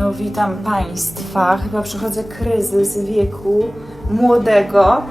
No witam Państwa. Chyba przechodzę kryzys wieku młodego,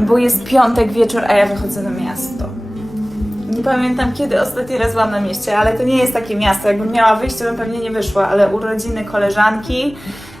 bo jest piątek wieczór, a ja wychodzę na miasto. Nie pamiętam kiedy ostatni raz byłam na mieście, ale to nie jest takie miasto. Jakbym miała wyjść, to bym pewnie nie wyszła, ale urodziny koleżanki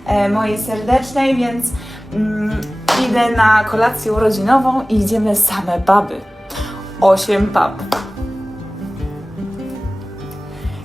e, mojej serdecznej, więc mm, idę na kolację urodzinową i idziemy same baby. Osiem bab.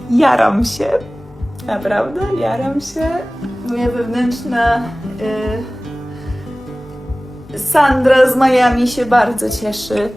Jaram się. Naprawdę, jaram się. Moja wewnętrzna y, Sandra z Miami się bardzo cieszy.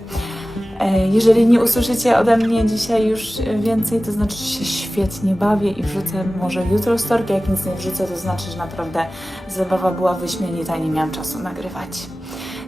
E, Jeżeli nie usłyszycie ode mnie dzisiaj już więcej, to znaczy, że się świetnie bawię i wrzucę może jutro storkę. Jak nic nie wrzucę, to znaczy, że naprawdę zabawa była wyśmienita i nie miałam czasu nagrywać.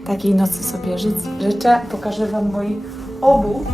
Takiej nocy sobie ży- życzę. Pokażę Wam mój obu.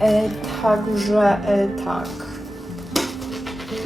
E, także e, tak.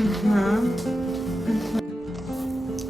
Mhm.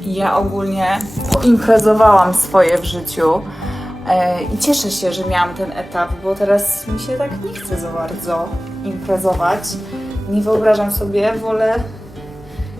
Ja ogólnie imprezowałam swoje w życiu e, i cieszę się, że miałam ten etap, bo teraz mi się tak nie chce za bardzo imprezować. Nie wyobrażam sobie, wolę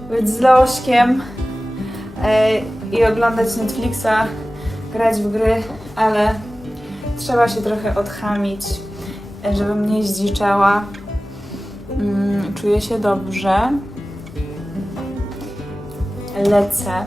być z Leośkiem e, i oglądać Netflixa, grać w gry, ale trzeba się trochę odchamić, żebym nie zdziczała. Mm, czuję się dobrze lecę.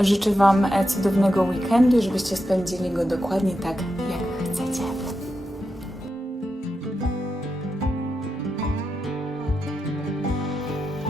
Życzę Wam e, cudownego weekendu, żebyście spędzili go dokładnie tak, jak chcecie.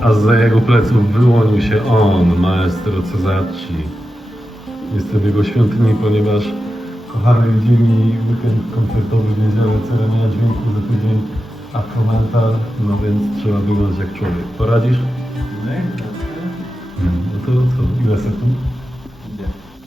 A za jego pleców wyłonił się on, maestro Cezarci. Jestem jego świątyni, ponieważ kochany mi weekend koncertowy w niedzielę, ceremonia dźwięku za tydzień, afromental, no więc trzeba wyglądać jak człowiek. Poradzisz? Hmm, No to co, ile sekund? Gdzie?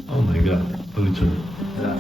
Oh my god, to liczymy. Raz.